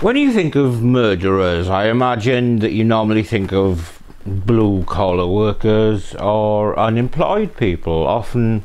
When you think of murderers, I imagine that you normally think of blue collar workers or unemployed people, often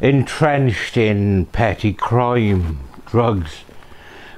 entrenched in petty crime, drugs,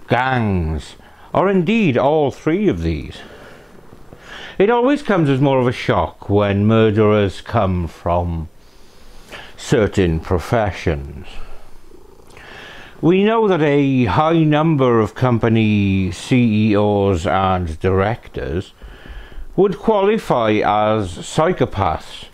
gangs, or indeed all three of these. It always comes as more of a shock when murderers come from certain professions. We know that a high number of company CEOs and directors would qualify as psychopaths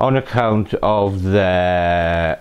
on account of their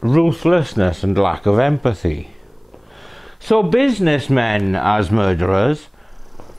ruthlessness and lack of empathy. So businessmen as murderers,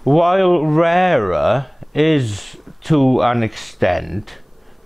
while rarer, is to an extent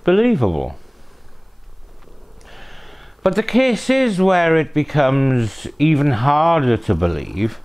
believable. But the cases where it becomes even harder to believe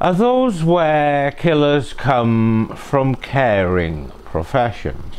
are those where killers come from caring professions.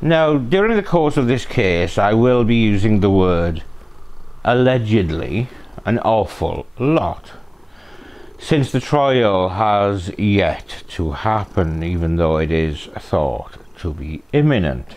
Now, during the course of this case, I will be using the word allegedly an awful lot, since the trial has yet to happen, even though it is thought to be imminent.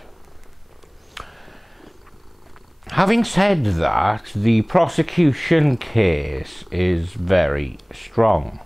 Having said that, the prosecution case is very strong.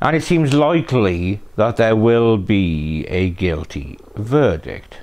And it seems likely that there will be a guilty verdict.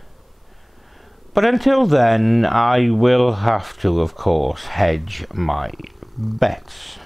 But until then, I will have to, of course, hedge my bets.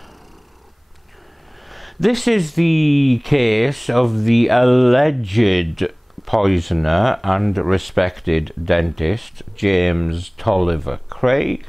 This is the case of the alleged poisoner and respected dentist James Tolliver Craig.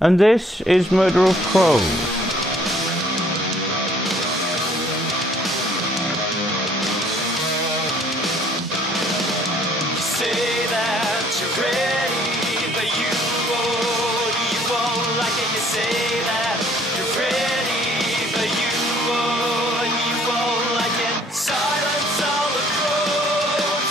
And this is Murder of Crows.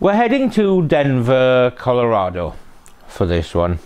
We're heading to Denver, Colorado for this one.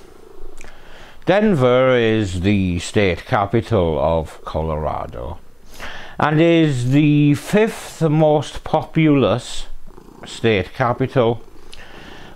Denver is the state capital of Colorado and is the fifth most populous state capital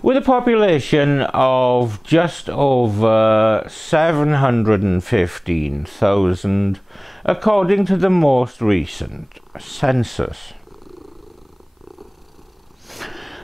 with a population of just over 715,000 according to the most recent census.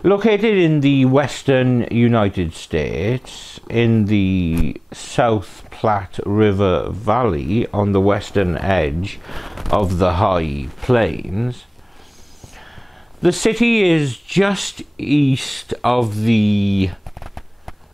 Located in the western United States, in the South Platte River Valley on the western edge of the High Plains, the city is just east of the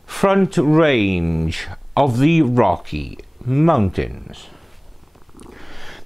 front range of the Rocky Mountains.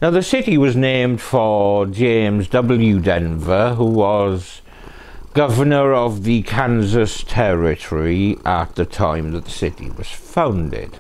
Now, the city was named for James W. Denver, who was governor of the Kansas Territory at the time that the city was founded.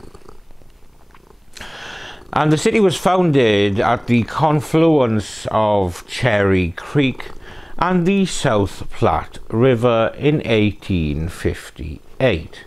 And the city was founded at the confluence of Cherry Creek and the South Platte River in 1858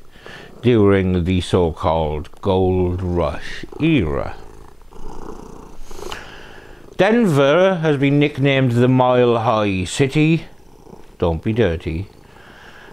during the so-called Gold Rush era. Denver has been nicknamed the Mile High City don't be dirty,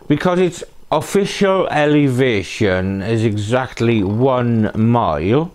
because its official elevation is exactly one mile,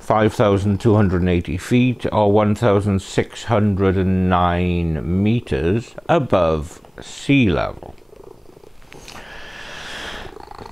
5,280 feet or 1,609 meters above sea level.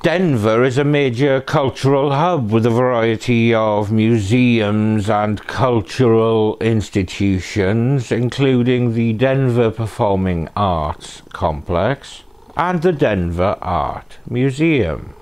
Denver is a major cultural hub with a variety of museums and cultural institutions, including the Denver Performing Arts Complex and the Denver Art Museum.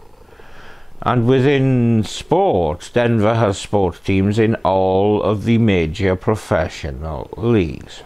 And within sports, Denver has sports teams in all of the major professional leagues.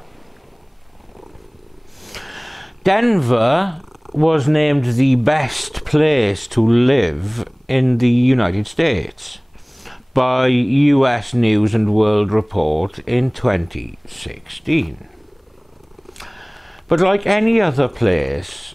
Denver was named the best place to live in the United States by US News and World Report in 2016. But like any other place,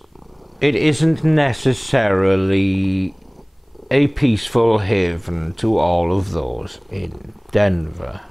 it isn't necessarily a peaceful haven to all of those in Denver.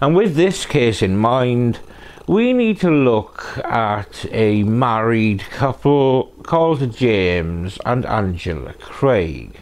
And with this case in mind, we need to look at a married couple called James and Angela Craig.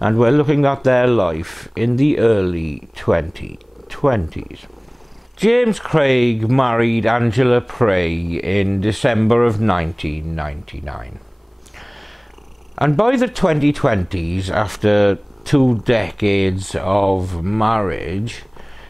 And we're looking at their life in the early 2020s. James Craig married Angela Prey in December of 1999. And by the 2020s, after two decades of marriage,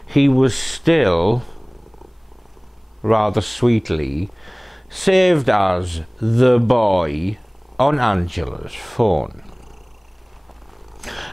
he was still, rather sweetly, saved as the boy on Angela's phone.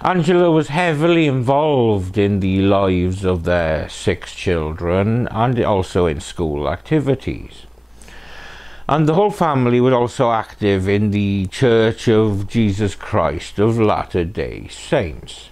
Angela was heavily involved in the lives of their six children and also in school activities. And the whole family was also active in the Church of Jesus Christ of Latter day Saints.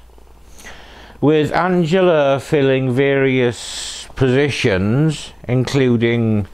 With Angela filling various positions, including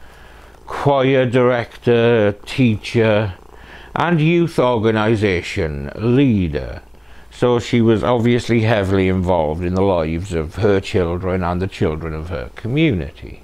choir director, teacher, and youth organization leader. So she was obviously heavily involved in the lives of her children and the children of her community.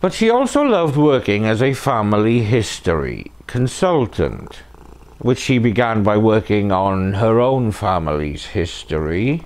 But she also loved working as a family history consultant, which she began by working on her own family's history.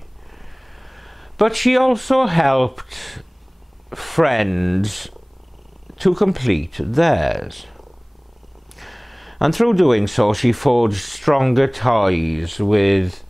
But she also helped friends to complete theirs. And through doing so, she forged stronger ties with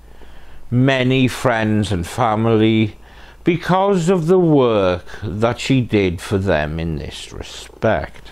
many friends and family because of the work that she did for them in this respect.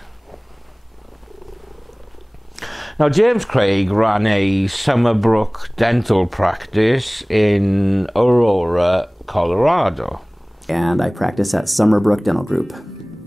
Now, James Craig ran a Summerbrook dental practice in Aurora, Colorado. And I practice at Summerbrook Dental Group.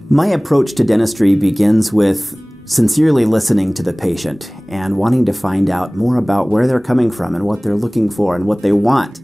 My approach to dentistry begins with sincerely listening to the patient and wanting to find out more about where they're coming from and what they're looking for and what they want.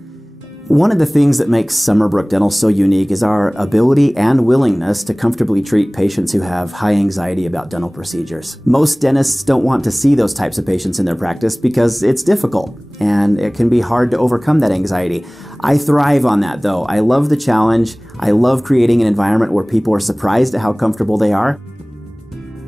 One of the things that makes Summerbrook Dental so unique is our ability and willingness to comfortably treat patients who have high anxiety about dental procedures. Most dentists don't want to see those types of patients in their practice because it's difficult and it can be hard to overcome that anxiety. I thrive on that though. I love the challenge. I love creating an environment where people are surprised at how comfortable they are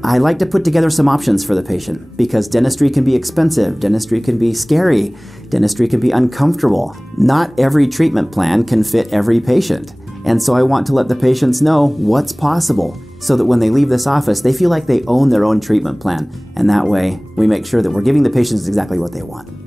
I like to put together some options for the patient because dentistry can be expensive, dentistry can be scary, dentistry can be uncomfortable. Not every treatment plan can fit every patient. And so I want to let the patients know what's possible so that when they leave this office, they feel like they own their own treatment plan. And that way, we make sure that we're giving the patients exactly what they want.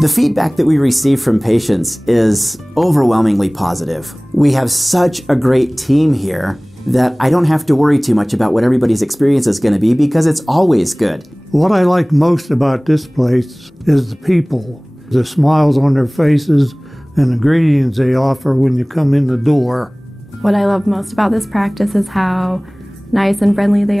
The feedback that we receive from patients is overwhelmingly positive. We have such a great team here that I don't have to worry too much about what everybody's experience is going to be because it's always good. What I like most about this place is the people, the smiles on their faces, and the greetings they offer when you come in the door. What I love most about this practice is how nice and friendly they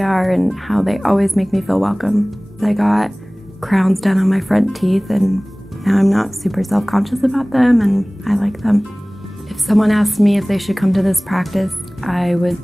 are and how they always make me feel welcome. I got crowns done on my front teeth and now I'm not super self conscious about them and I like them. If someone asked me if they should come to this practice, I would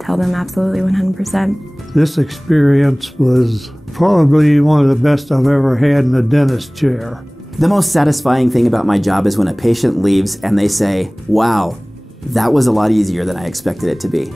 tell them absolutely 100%. This experience was probably one of the best I've ever had in a dentist chair. The most satisfying thing about my job is when a patient leaves and they say, Wow, that was a lot easier than I expected it to be.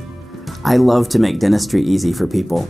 I love to make dentistry easy for people.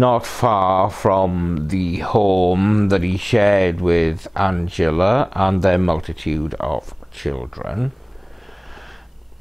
Not far from the home that he shared with Angela and their multitude of children.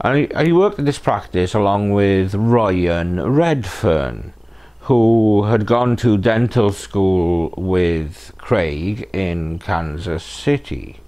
And he, he worked at this practice along with Ryan Redfern, who had gone to dental school with Craig in Kansas City.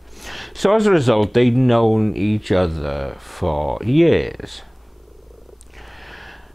So as a result, they'd known each other for years.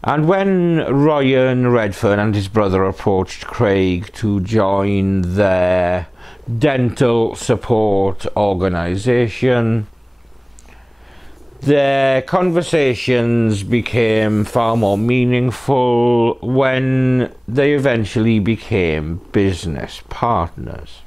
And when Ryan Redfern and his brother approached Craig to join their dental support organisation, their conversations became far more meaningful when they eventually became business partners.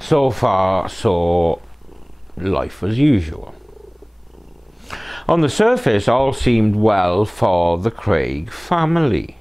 So far, so life as usual. On the surface, all seemed well for the Craig family.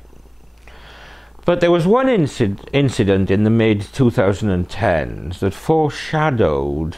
But there was one inci- incident in the mid 2010s that foreshadowed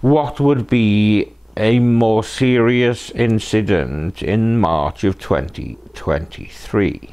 what would be a more serious incident in March of 2023.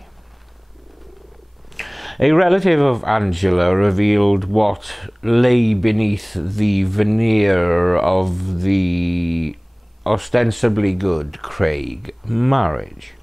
A relative of Angela revealed what lay beneath the veneer of the ostensibly good Craig marriage.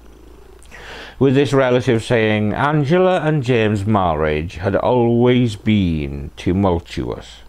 With this relative saying Angela and James' marriage had always been tumultuous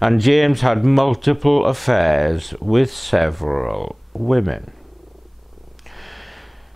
and James had multiple affairs with several women.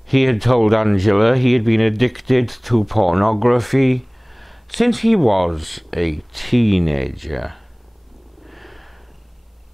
He had told Angela he had been addicted to pornography since he was a teenager.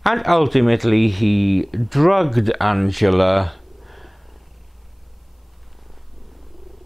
And ultimately, he drugged Angela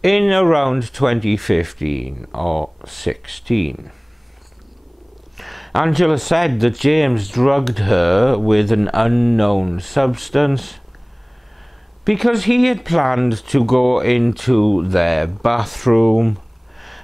in around 2015 or 16. Angela said that James drugged her with an unknown substance because he had planned to go into their bathroom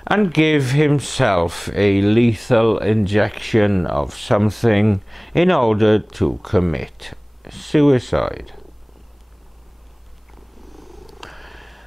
and give himself a lethal injection of something in order to commit suicide.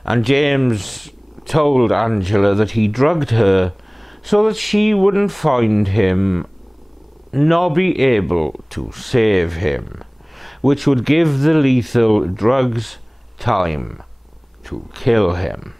And James told Angela that he drugged her so that she wouldn't find him nor be able to save him, which would give the lethal drugs time to kill him.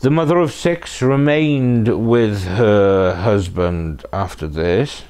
The mother of six remained with her husband after this,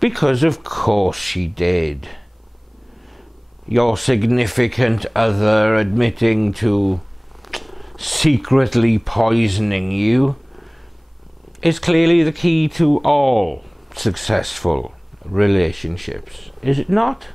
because of course she did. Your significant other admitting to secretly poisoning you is clearly the key to all successful relationships, is it not?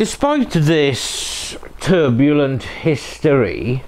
Despite this turbulent history,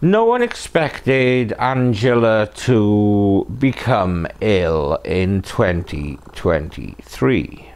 no one expected Angela to become ill in 2023.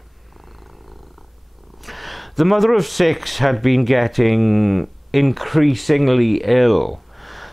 The mother of six had been getting increasingly ill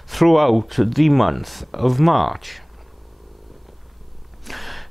throughout the month of March.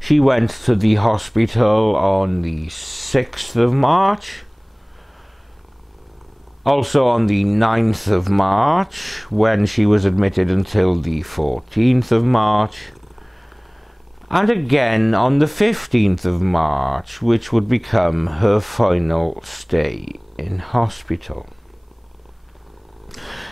She went to the hospital on the 6th of March, also on the 9th of March, when she was admitted until the 14th of March, and again on the 15th of March, which would become her final stay in hospital.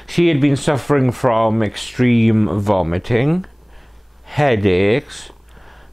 She had been suffering from extreme vomiting, headaches,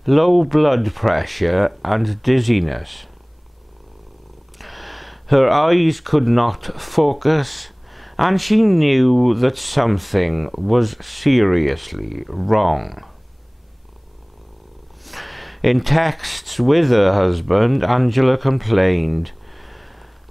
low blood pressure, and dizziness. Her eyes could not focus, and she knew that something was seriously wrong. In texts with her husband, Angela complained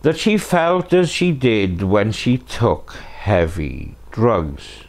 that she felt as she did when she took heavy drugs,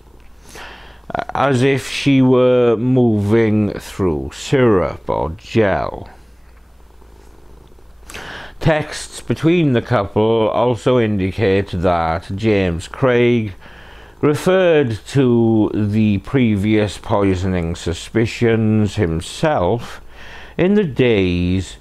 as if she were moving through syrup or gel. Texts between the couple also indicate that James Craig referred to the previous poisoning suspicions himself in the days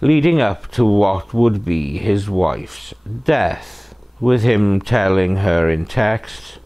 leading up to what would be his wife's death, with him telling her in text,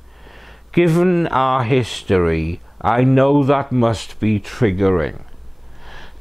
Given our history, I know that must be triggering.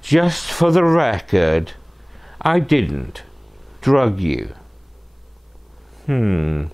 Just for the record, I didn't drug you. Hmm.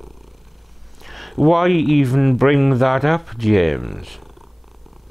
Why even bring that up, James?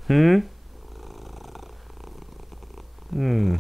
Hmm? Hmm.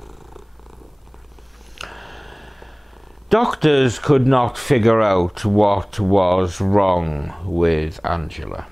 Doctors could not figure out what was wrong with Angela.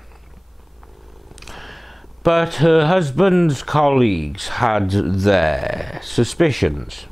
But her husband's colleagues had their suspicions.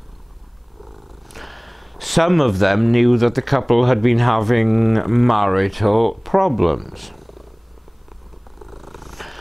Some of them knew that the couple had been having marital problems.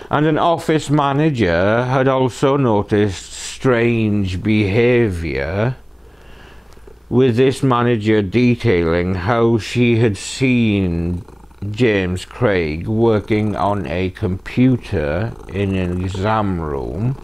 And an office manager had also noticed strange behaviour with this manager detailing how she had seen James Craig working on a computer in an exam room,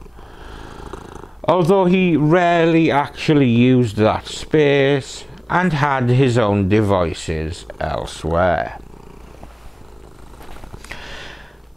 although he rarely actually used that space and had his own devices elsewhere.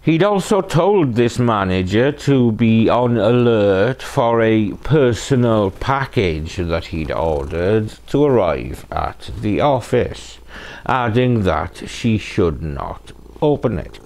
He'd also told this manager to be on alert for a personal package that he'd ordered to arrive at the office, adding that she should not open it.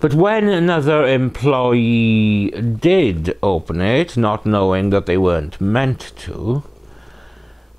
But when another employee did open it, not knowing that they weren't meant to,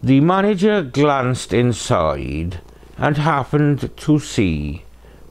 the manager glanced inside and happened to see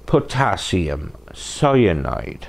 potassium cyanide.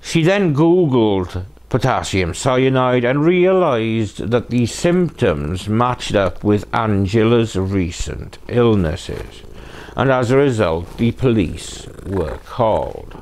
She then Googled potassium cyanide and realized that the symptoms matched up with Angela's recent illnesses, and as a result, the police were called.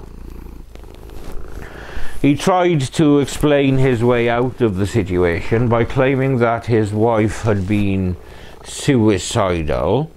He tried to explain his way out of the situation by claiming that his wife had been suicidal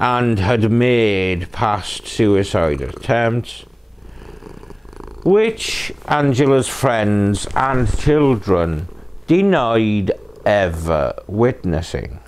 and had made past suicide attempts, which Angela's friends and children denied ever witnessing.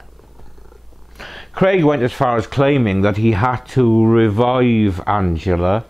Craig went as far as claiming that he had to revive Angela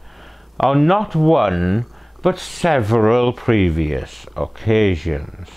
on not one but several previous occasions.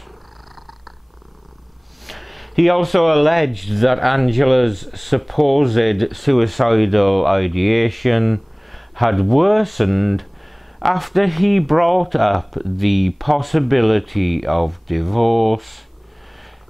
He also alleged that Angela's supposed suicidal ideation had worsened after he brought up the possibility of divorce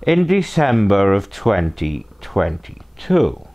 in December of 2022.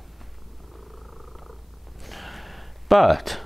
But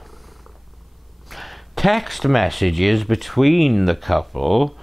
text messages between the couple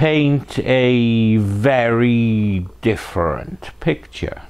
paint a very different picture.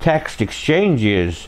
Text exchanges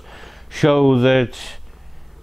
show that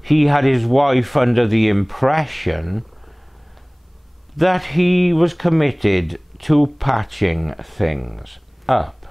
he had his wife under the impression that he was committed to patching things up.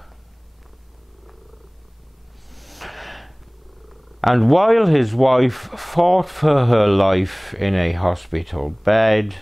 And while his wife fought for her life in a hospital bed,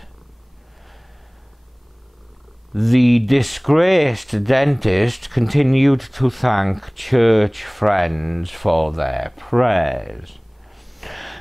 the disgraced dentist continued to thank church friends for their prayers,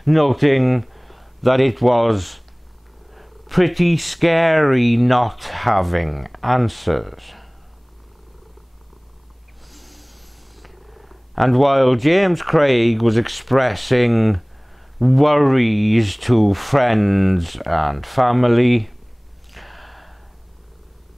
noting that it was pretty scary not having answers. And while James Craig was expressing worries to friends and family,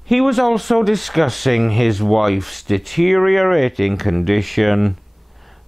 he was also discussing his wife's deteriorating condition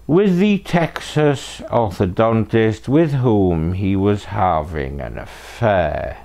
with the Texas orthodontist with whom he was having an affair.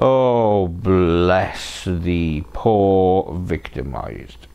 Oh, bless the poor victimized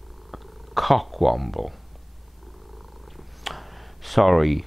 cockwomble. Sorry,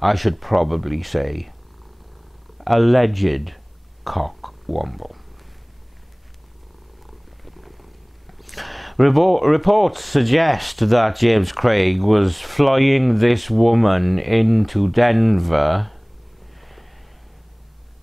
I should probably say alleged cockwomble. Reports suggest that James Craig was flying this woman into Denver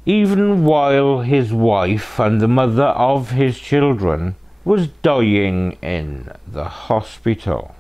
even while his wife and the mother of his children was dying in the hospital.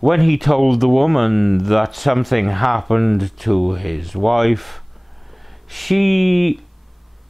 When he told the woman that something happened to his wife, she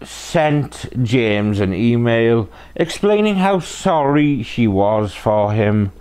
sent James an email explaining how sorry she was for him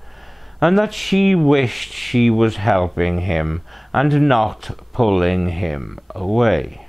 and that she wished she was helping him and not pulling him away.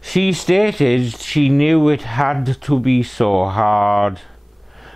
She stated she knew it had to be so hard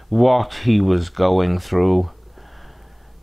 what he was going through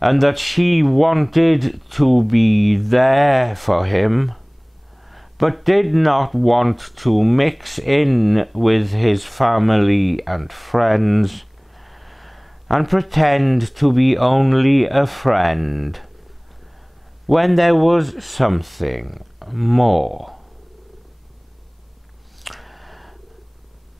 and that she wanted to be there for him but did not want to mix in with his family and friends and pretend to be only a friend when there was something more.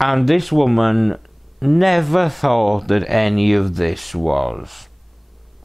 And this woman never thought that any of this was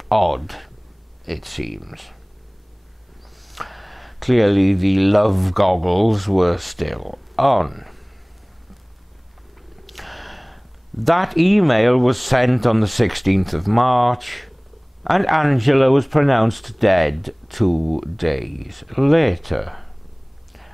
odd, it seems. Clearly, the love goggles were still on. That email was sent on the 16th of March, and Angela was pronounced dead two days later.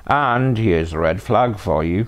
And here's a red flag for you.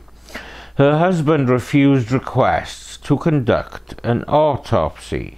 Her husband refused requests to conduct an autopsy,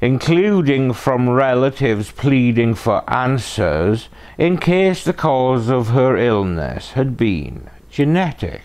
including from relatives pleading for answers in case the cause of her illness had been genetic.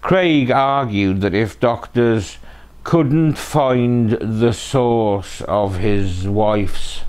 Craig argued that if doctors couldn't find the source of his wife's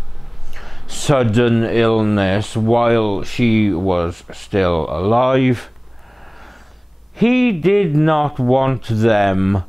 sudden illness while she was still alive, he did not want them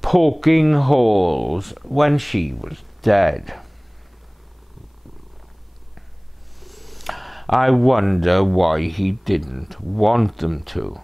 poking holes when she was dead. I wonder why he didn't want them to.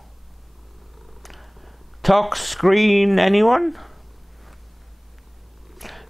Tox screen, anyone?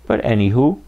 But anywho,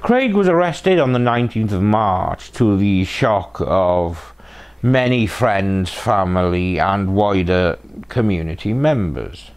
Craig was arrested on the 19th of March to the shock of many friends, family, and wider community members.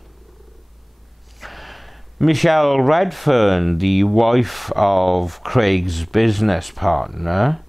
Michelle Redfern, the wife of Craig's business partner,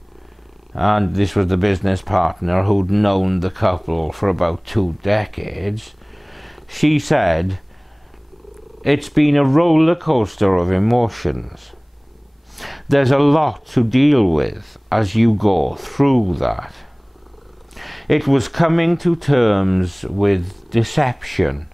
and this was the business partner who'd known the couple for about two decades, she said, It's been a roller coaster of emotions. There's a lot to deal with as you go through that. It was coming to terms with deception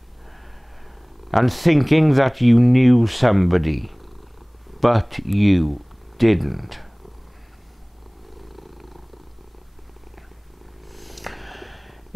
and thinking that you knew somebody, but you didn't.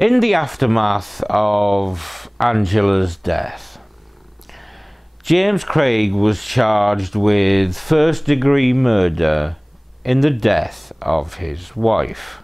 In the aftermath of Angela's death, James Craig was charged with first degree murder in the death of his wife,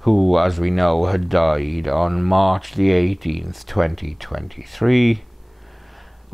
who, as we know, had died on March the 18th, 2023.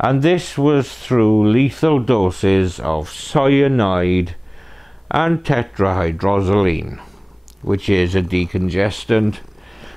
And this was through lethal doses of cyanide and tetrahydrozoline which is a decongestant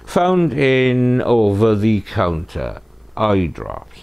found in over the counter eye drops.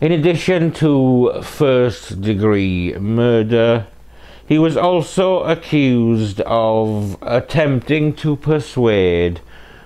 In addition to first degree murder, he was also accused of attempting to persuade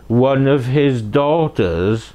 one of his daughters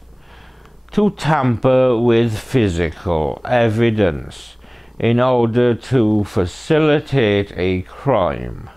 to tamper with physical evidence in order to facilitate a crime.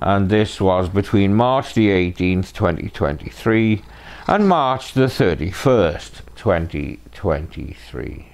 And this was between March the 18th, 2023 and March the 31st, 2023.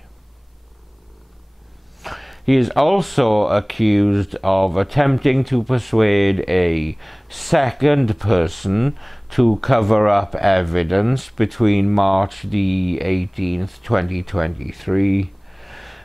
He is also accused of attempting to persuade a second person to cover up evidence between March the 18th, 2023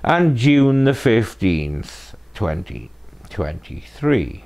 and June the 15th, 2023.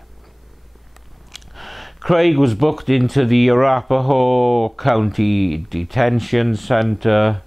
Craig was booked into the Arapahoe County Detention Center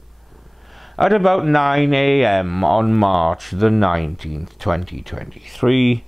at about 9 a.m. on March the 19th, 2023,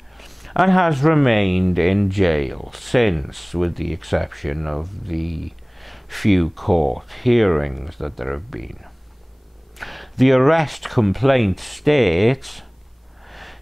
and has remained in jail since, with the exception of the few court hearings that there have been. The arrest complaint states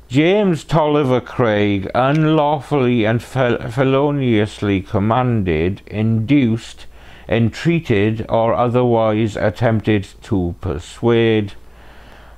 James Tolliver Craig unlawfully and fel feloniously commanded, induced, entreated or otherwise attempted to persuade,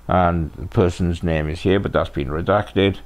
and the person's name is here, but that's been redacted,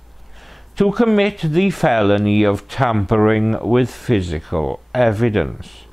to commit the felony of tampering with physical evidence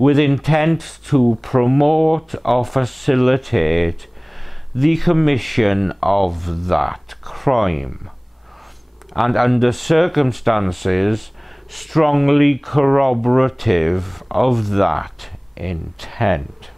with intent to promote or facilitate the commission of that crime and under circumstances strongly corroborative of that intent.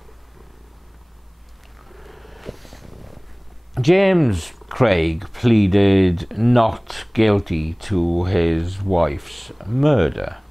James Craig pleaded not guilty to his wife's murder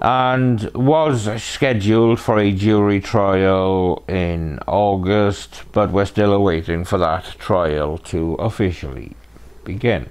and was scheduled for a jury trial in August, but we're still awaiting for that trial to officially begin.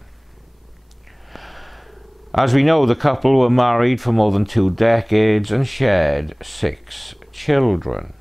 As we know, the couple were married for more than two decades and shared six children.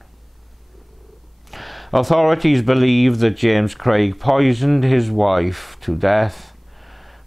Authorities believe that James Craig poisoned his wife to death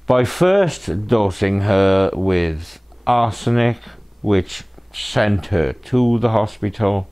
by first dosing her with arsenic, which sent her to the hospital,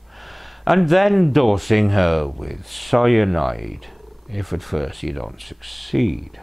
and then dosing her with cyanide if at first you don't succeed.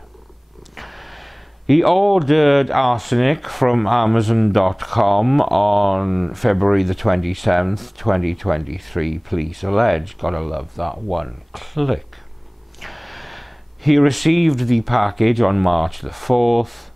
He ordered arsenic from Amazon.com on February the 27th, 2023. Police allege. Gotta love that one click. He received the package on March the 4th,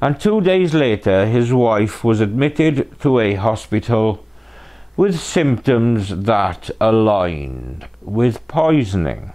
and two days later, his wife was admitted to a hospital with symptoms that aligned with poisoning.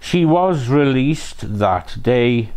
She was released that day,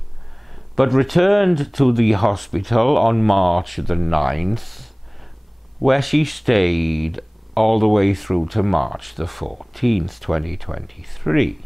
but returned to the hospital on March the 9th, where she stayed all the way through to March the 14th, 2023.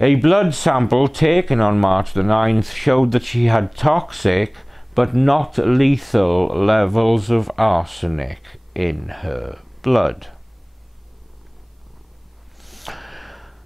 A blood sample taken on March the 9th showed that she had toxic but not lethal levels of arsenic in her blood.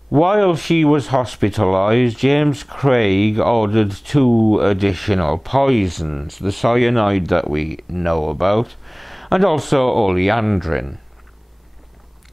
While she was hospitalized, James Craig ordered two additional poisons, the cyanide that we know about, and also oleandrin.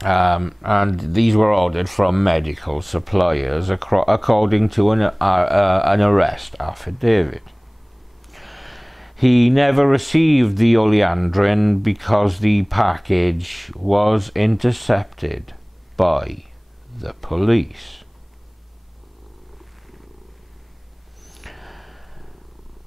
Um, and these were ordered from medical suppliers according to an, uh, uh, an arrest affidavit. He never received the oleandrin because the package was intercepted by the police.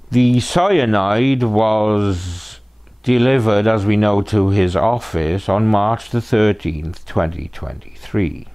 The cyanide was delivered, as we know, to his office on March the 13th, 2023.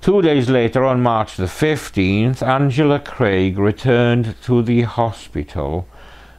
Two days later, on March the 15th, Angela Craig returned to the hospital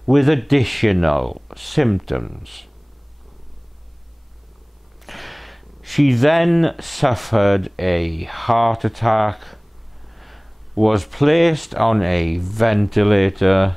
with additional symptoms. She then suffered a heart attack, was placed on a ventilator,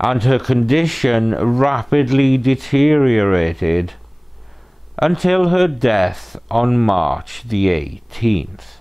and her condition rapidly deteriorated until her death on March the 18th.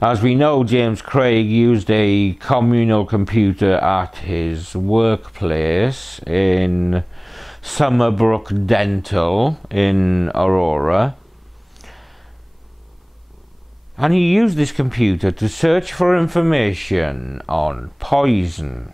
As we know, James Craig used a communal computer at his workplace in Summerbrook Dental in Aurora. And he used this computer to search for information on poison.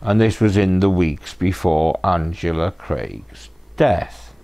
And this was in the weeks before Angela Craig's death.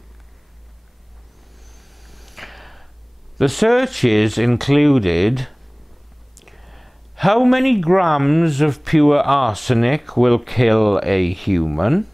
The searches included how many grams of pure arsenic will kill a human?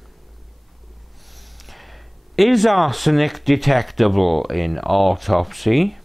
Is arsenic detectable in autopsy?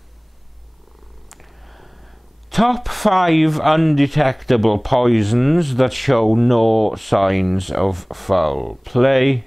Top 5 undetectable poisons that show no signs of foul play.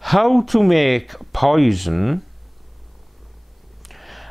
How to make poison.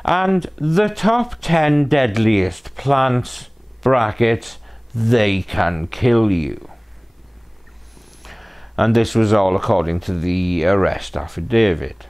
And the top 10 deadliest plants, brackets, they can kill you and this was all according to the arrest affidavit.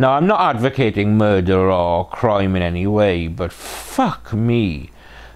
Now, I'm not advocating murder or crime in any way, but fuck me.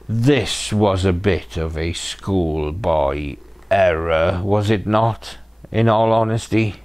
This was a bit of a schoolboy error, was it not, in all honesty?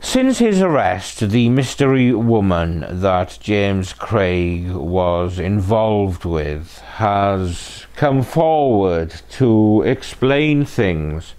Since his arrest, the mystery woman that James Craig was involved with has come forward to explain things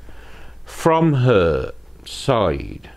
from her side.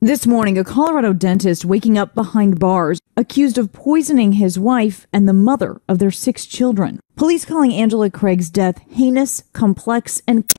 This morning, a Colorado dentist waking up behind bars, accused of poisoning his wife and the mother of their six children. Police calling Angela Craig's death heinous, complex, and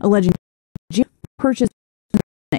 alleging purchased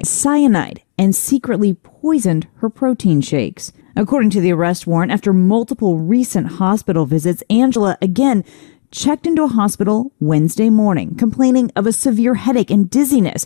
cyanide and secretly poisoned her protein shakes. According to the arrest warrant, after multiple recent hospital visits, Angela again checked into a hospital Wednesday morning, complaining of a severe headache and dizziness.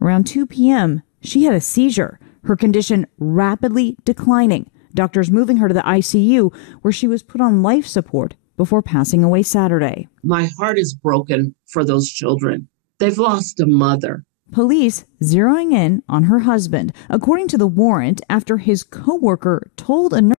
Around 2 p.m., she had a seizure, her condition rapidly declining. Doctors moving her to the ICU, where she was put on life support before passing away Saturday. My heart is broken for those children. They've lost a mother. Police zeroing in on her husband, according to the warrant, after his coworker told a nurse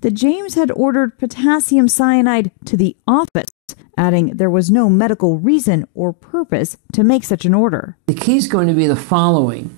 that James had ordered potassium cyanide to the office, adding there was no medical reason or purpose to make such an order. The key is going to be the following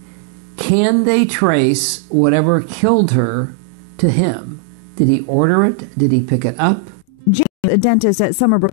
Can they trace whatever killed her to him? Did he order it? Did he pick it up? James, a dentist at Summerbrook,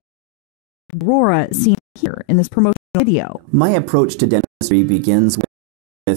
Aurora, seen here in this promotional video. My approach to dentistry begins with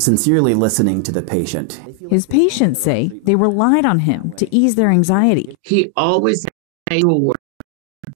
sincerely listening to the patient. His patients say they relied on him to ease their anxiety. He always made sure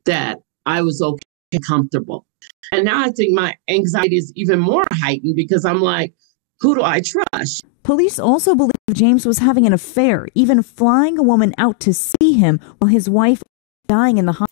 that I was okay and comfortable. And now I think my anxiety is even more heightened because I'm like, who do I trust? Police also believe James was having an affair, even flying a woman out to see him while his wife was dying in the hospital.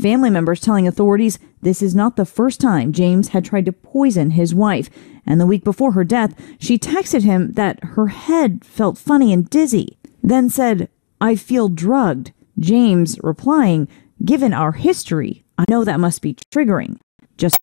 Family members telling authorities this is not the first time James had tried to poison his wife. And the week before her death, she texted him that her head felt funny and dizzy, then said, I feel drugged. James replying, Given our history, I know that must be triggering. Just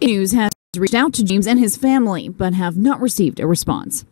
News has reached out to James and his family, but have not received a response.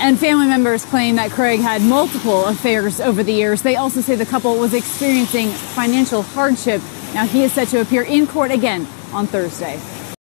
And family members claim that Craig had multiple affairs over the years. They also say the couple was experiencing financial hardship. Now he is set to appear in court again on Thursday.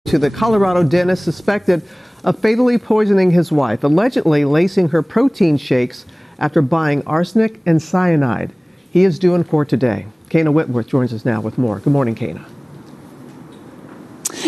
To the Colorado dentist suspected of fatally poisoning his wife, allegedly lacing her protein shakes after buying arsenic and cyanide. He is due in court today. Kayna Whitworth joins us now with more. Good morning, Kayna.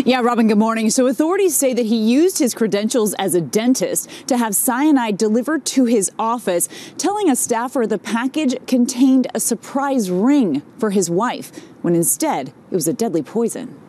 Yeah, Robin, good morning. So authorities say that he used his credentials as a dentist to have cyanide delivered to his office, telling a staffer the package contained a surprise ring for his wife, when instead it was a deadly poison.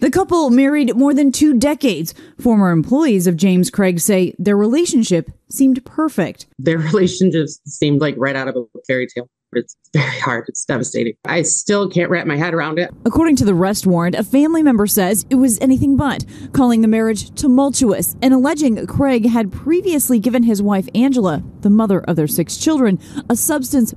The couple married more than two decades. Former employees of James Craig say their relationship seemed perfect. Their relationship seemed like right out of a fairy tale. It's very hard. It's devastating. I still can't wrap my head around it. According to the arrest warrant, a family member says it was anything but, calling the marriage tumultuous and alleging Craig had previously given his wife Angela, the mother of their six children, a substance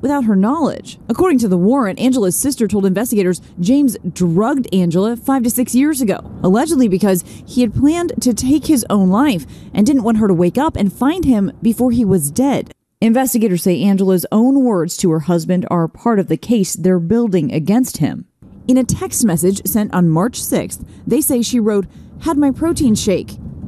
without her knowledge. According to the warrant, Angela's sister told investigators James drugged Angela five to six years ago, allegedly because he had planned to take his own life and didn't want her to wake up and find him before he was dead. Investigators say Angela's own words to her husband are part of the case they're building against him. In a text message sent on March 6th, they say she wrote, Had my protein shake,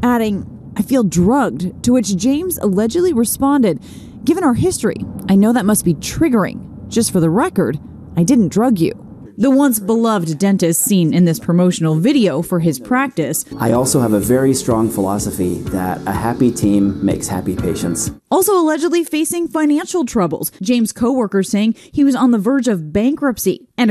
adding, I feel drugged, to which James allegedly responded, Given our history, I know that must be triggering. Just for the record, I didn't drug you. The once beloved dentist seen in this promotional video for his practice. I also have a very strong philosophy that a happy team makes happy patients. Also allegedly facing financial troubles. James' coworkers saying he was on the verge of bankruptcy. And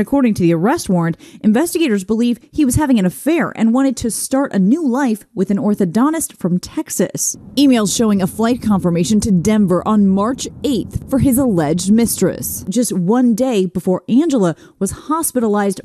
according to the arrest warrant, investigators believe he was having an affair and wanted to start a new life with an orthodontist from Texas. Emails showing a flight confirmation to Denver on March 8th for his alleged mistress, just one day before Angela was hospitalized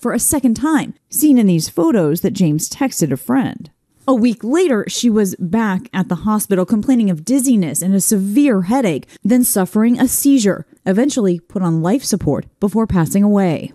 for a second time, seen in these photos that James texted a friend. A week later, she was back at the hospital complaining of dizziness and a severe headache, then suffering a seizure, eventually put on life support before passing away.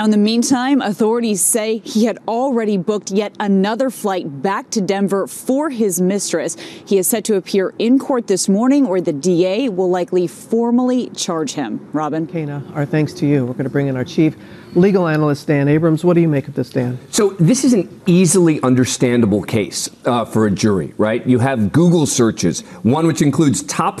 Now, in the meantime, authorities say he had already booked yet another flight back to Denver for his mistress. He is set to appear in court this morning, where the DA will likely formally charge him. Robin? Kayna, our thanks to you. We're going to bring in our chief legal analyst, Dan Abrams. What do you make of this, Dan? So, this is an easily understandable case uh, for a jury, right? You have Google searches, one which includes top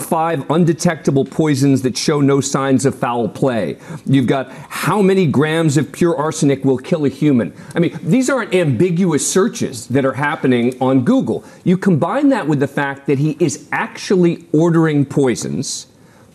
five undetectable poisons that show no signs of foul play. You've got how many grams of pure arsenic will kill a human. I mean, these aren't ambiguous searches that are happening on Google. You combine that with the fact that he is actually ordering poisons,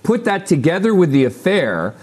put that together with the affair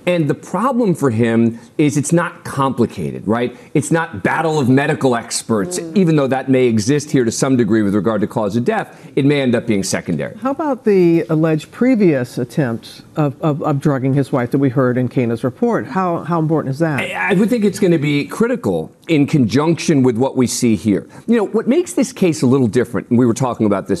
and the problem for him is it's not complicated, right? It's not battle of medical experts, mm. even though that may exist here to some degree with regard to cause of death. It may end up being secondary. How about the alleged previous attempt of, of, of drugging his wife that we heard in Kayna's report? How, how important is that? I, I would think it's going to be critical in conjunction with what we see here. You know, what makes this case a little different, and we were talking about this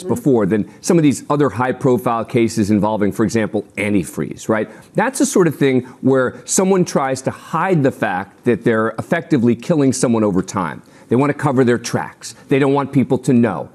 mm-hmm. before, than some of these other high profile cases involving, for example, antifreeze, right? That's the sort of thing where someone tries to hide the fact that they're effectively killing someone over time. They want to cover their tracks, they don't want people to know.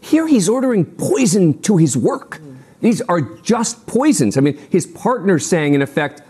Here he's ordering poison to his work. These are just poisons. I mean, his partner's saying, in effect,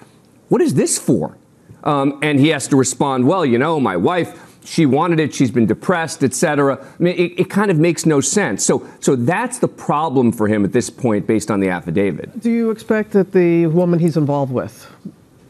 what is this for? Um, and he has to respond, well, you know, my wife, she wanted it, she's been depressed, etc. I mean, it, it, kind of makes no sense. So, so that's the problem for him at this point, based on the affidavit. Do you expect that the woman he's involved with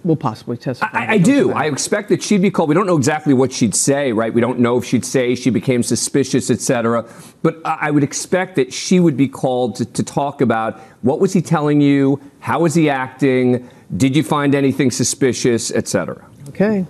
will possibly testify? I, I do. I expect that she'd be called. We don't know exactly what she'd say, right? We don't know if she'd say she became suspicious, etc. But I would expect that she would be called to, to talk about what was he telling you, how was he acting, did you find anything suspicious, etc. Okay.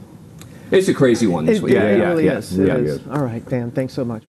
It's a crazy one. This it, yeah, it yeah, really yeah, is. It yeah, is. All right, Dan. Thanks so much.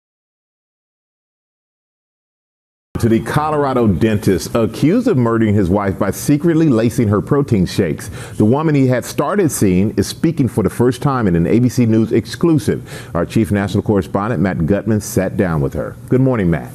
To the Colorado dentist accused of murdering his wife by secretly lacing her protein shakes. The woman he had started seeing is speaking for the first time in an ABC News exclusive. Our chief national correspondent, Matt Gutman, sat down with her. Good morning, Matt.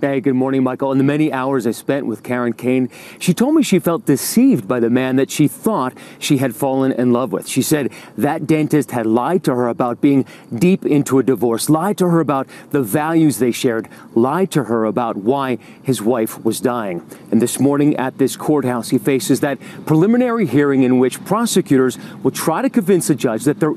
Hey, good morning, Michael. In the many hours I spent with Karin Cain, she told me she felt deceived by the man that she thought she had fallen in love with. She said that dentist had lied to her about being deep into a divorce, lied to her about the values they shared, lied to her about why his wife was dying. And this morning at this courthouse, he faces that preliminary hearing in which prosecutors will try to convince a judge that there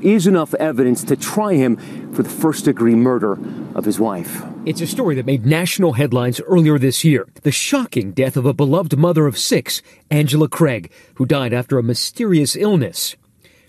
is enough evidence to try him for the first degree murder of his wife. It's a story that made national headlines earlier this year. The shocking death of a beloved mother of six, Angela Craig, who died after a mysterious illness.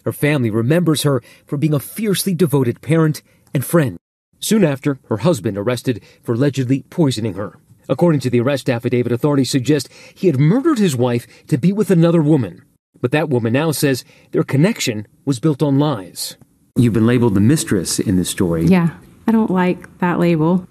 Her family remembers her for being a fiercely devoted parent and friend. Soon after, her husband arrested for allegedly poisoning her. According to the arrest affidavit, authorities suggest he had murdered his wife to be with another woman. But that woman now says their connection was built on lies. You've been labeled the mistress in this story. Yeah, I don't like that label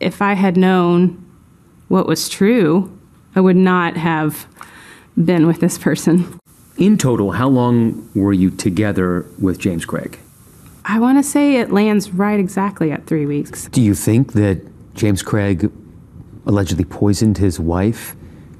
if I had known what was true, I would not have been with this person. In total, how long were you together with James Craig? I want to say it lands right exactly at three weeks. Do you think that James Craig allegedly poisoned his wife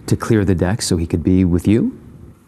to clear the deck so he could be with you?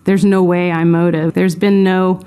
There's no way I'm motive. There's been no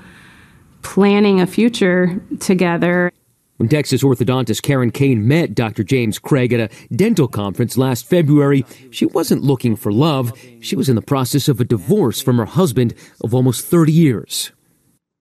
planning a future together. When Texas orthodontist Karin Cain met Dr. James Craig at a dental conference last February, she wasn't looking for love. She was in the process of a divorce from her husband of almost 30 years.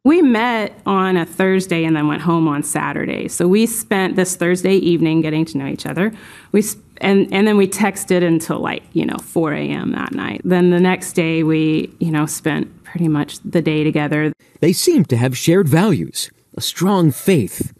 We met on a Thursday and then went home on Saturday. So we spent this Thursday evening getting to know each other. We and and then we texted until like you know 4 a.m. that night. Then the next day we you know spent pretty much the day together. They seemed to have shared values, a strong faith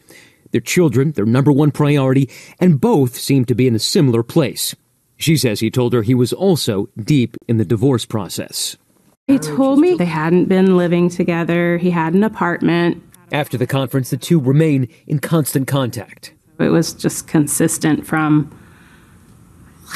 their children, their number one priority, and both seem to be in a similar place. She says he told her he was also deep in the divorce process. He told me they hadn't been living together, he had an apartment. After the conference, the two remain in constant contact. It was just consistent from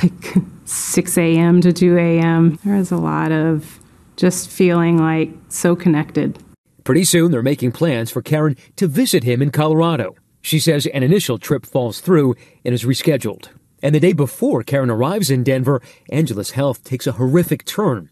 like 6 a.m. to 2 a.m. There was a lot of just feeling like so connected. Pretty soon, they're making plans for Karin to visit him in Colorado. She says an initial trip falls through and is rescheduled. And the day before Karin arrives in Denver, Angela's health takes a horrific turn.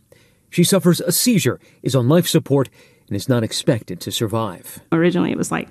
She suffers a seizure, is on life support, and is not expected to survive. Originally, it was like,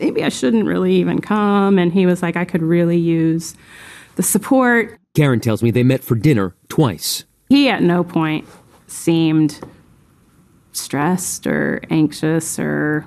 maybe I shouldn't really even come. And he was like, I could really use the support. Karin tells me they met for dinner twice. He at no point seemed stressed or anxious or,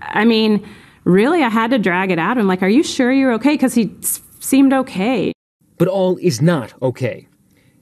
I mean, really, I had to drag it out. I'm like, Are you sure you're okay? Because he s- seemed okay. But all is not okay.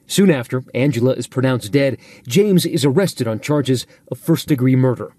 Soon after Angela is pronounced dead, James is arrested on charges of first degree murder.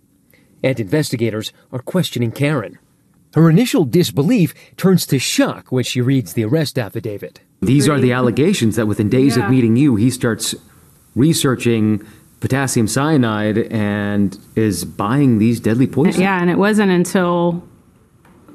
And investigators are questioning Karin. Her initial disbelief turns to shock when she reads the arrest affidavit. These are the allegations that within days Yeah. of meeting you, he starts researching potassium cyanide and is buying these deadly poisons. Yeah, and it wasn't until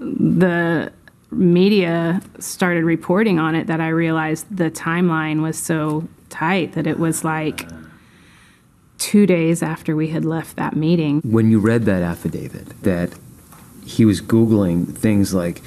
the media started reporting on it that I realized the timeline was so tight that it was like two days after we had left that meeting. When you read that affidavit, that he was Googling things like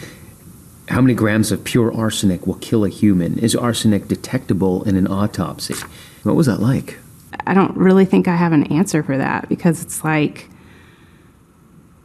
how many grams of pure arsenic will kill a human? Is arsenic detectable in an autopsy? What was that like? I don't really think I have an answer for that because it's like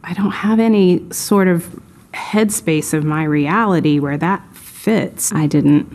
I don't have any sort of headspace of my reality where that fits. I didn't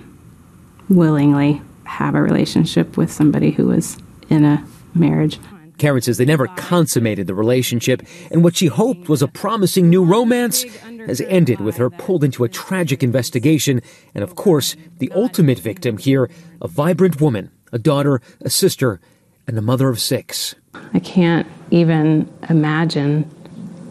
willingly have a relationship with somebody who was in a marriage. Karin says they never consummated the relationship, and what she hoped was a promising new romance has ended with her pulled into a tragic investigation. And of course, the ultimate victim here a vibrant woman, a daughter, a sister, and a mother of six. I can't even imagine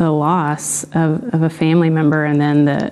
the loss of, of a family member and then the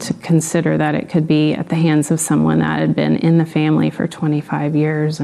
to consider that it could be at the hands of someone that had been in the family for 25 years.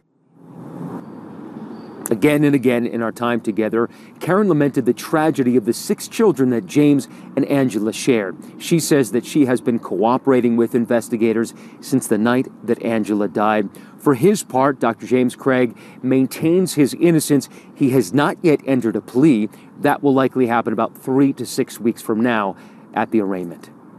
Again and again in our time together, Karin lamented the tragedy of the six children that James and Angela shared. She says that she has been cooperating with investigators since the night that Angela died. For his part, Dr. James Craig maintains his innocence. He has not yet entered a plea. That will likely happen about three to six weeks from now at the arraignment.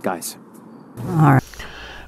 Guys. All right.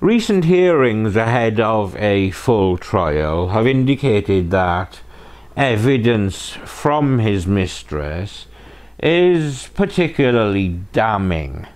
Recent hearings ahead of a full trial have indicated that evidence from his mistress is particularly damning.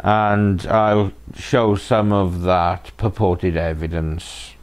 And I'll show some of that purported evidence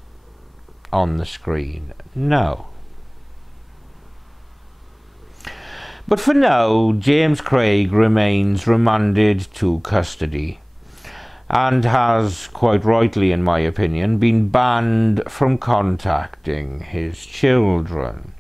on the screen. No. But for now, James Craig remains remanded to custody and has, quite rightly in my opinion, been banned from contacting his children.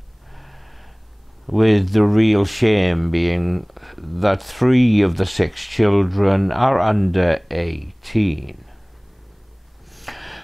With the real shame being that three of the six children are under 18.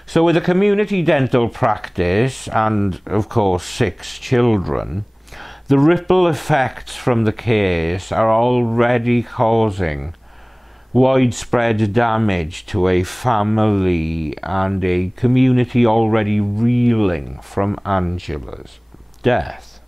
So, with a community dental practice and, of course, six children, the ripple effects from the case are already causing widespread damage to a family and a community already reeling from Angela's death.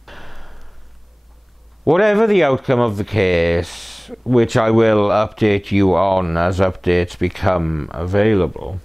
Whatever the outcome of the case, which I will update you on as updates become available,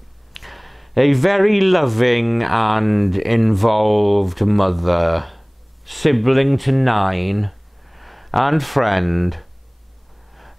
a very loving and involved mother, sibling to nine, and friend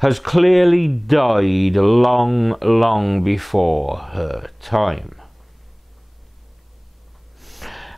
has clearly died long, long before her time.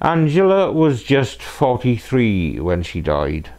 Angela was just 43 when she died.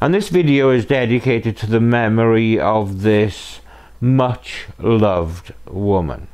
And this video is dedicated to the memory of this much loved woman.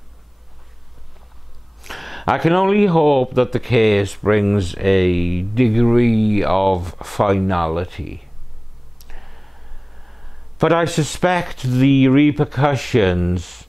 I can only hope that the case brings a degree of finality. But I suspect the repercussions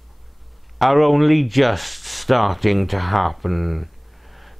are only just starting to happen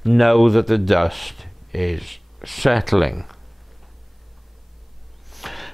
now that the dust is settling.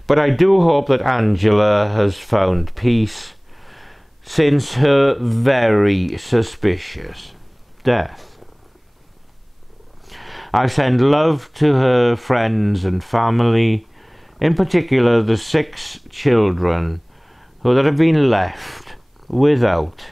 But I do hope that Angela has found peace since her very suspicious death. I send love to her friends and family, in particular the six children who that have been left without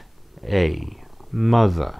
a mother.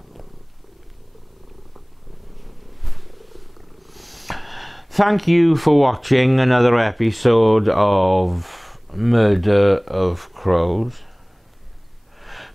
Thank you for watching another episode of Murder of Crows.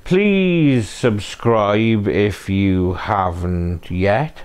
Please subscribe if you haven't yet,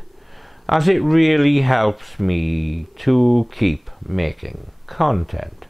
as it really helps me to keep making content.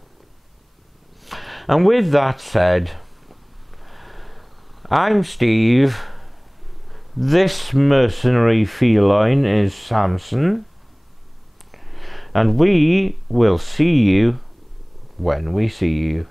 And with that said, I'm Steve. This mercenary feline is Samson. And we will see you when we see you.